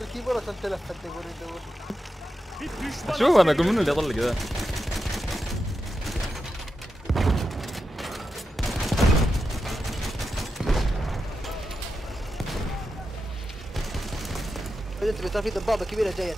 بالكيبورد عشان تلفت شوف أنا أقول منو اللي يطلق ذا. أنت ترى في دبابه كبيرة جاية.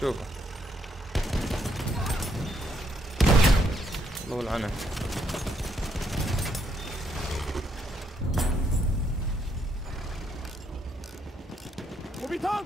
شوف الله يلعنه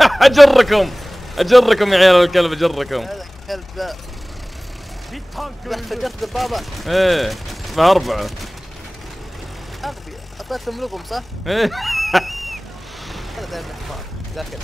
أجركم. أجركم يا عيال الكلب أجركم. هذا الكلب. فجرت دبابه إيه اسمها اربعه اغبياء أعطيتهم لغم صح؟ إيه. أنا دائما حمار. لكن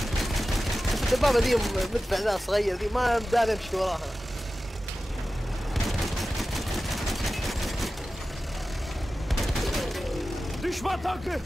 الدبابه ذي مدفع ذا صغير ذي ما داري امشي وراها. Düşman tankı.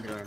ما ادري وين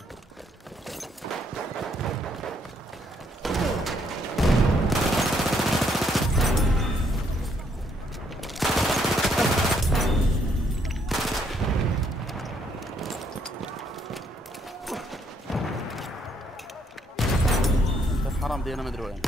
حرام دي انا ما ادري وين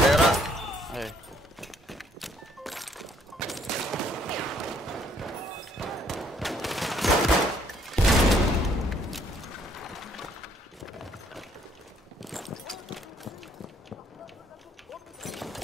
دايرة ايه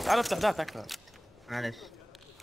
تعال افتح ده تكفى معلش.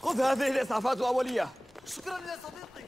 خذ هذه الإسعافات الأولية. شكرا يا صديقي.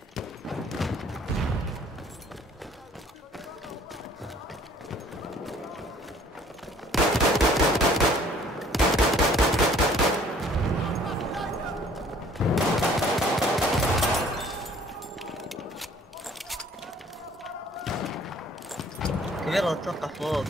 كبيرة أتوقع فوق.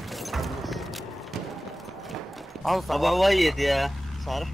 أبو عويد يا. صالح؟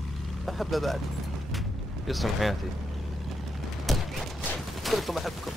احبه بعد يسلم حياتي. كلكم أحبكم.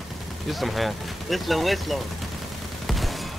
يسلم حياتي. ويسلم ويسلم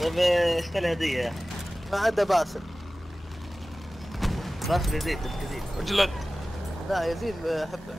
طيب اشتري هدية يا أخي؟ ما عدا باسل. باسل يزيد يزيد. أجلد. لا يزيد أحبه.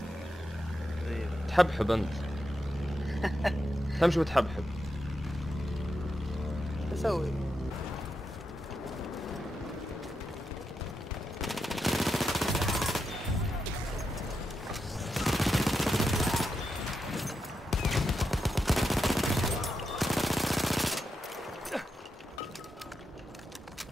طيب. تحبحب أنت. تمشي وتحبحب. أسوي؟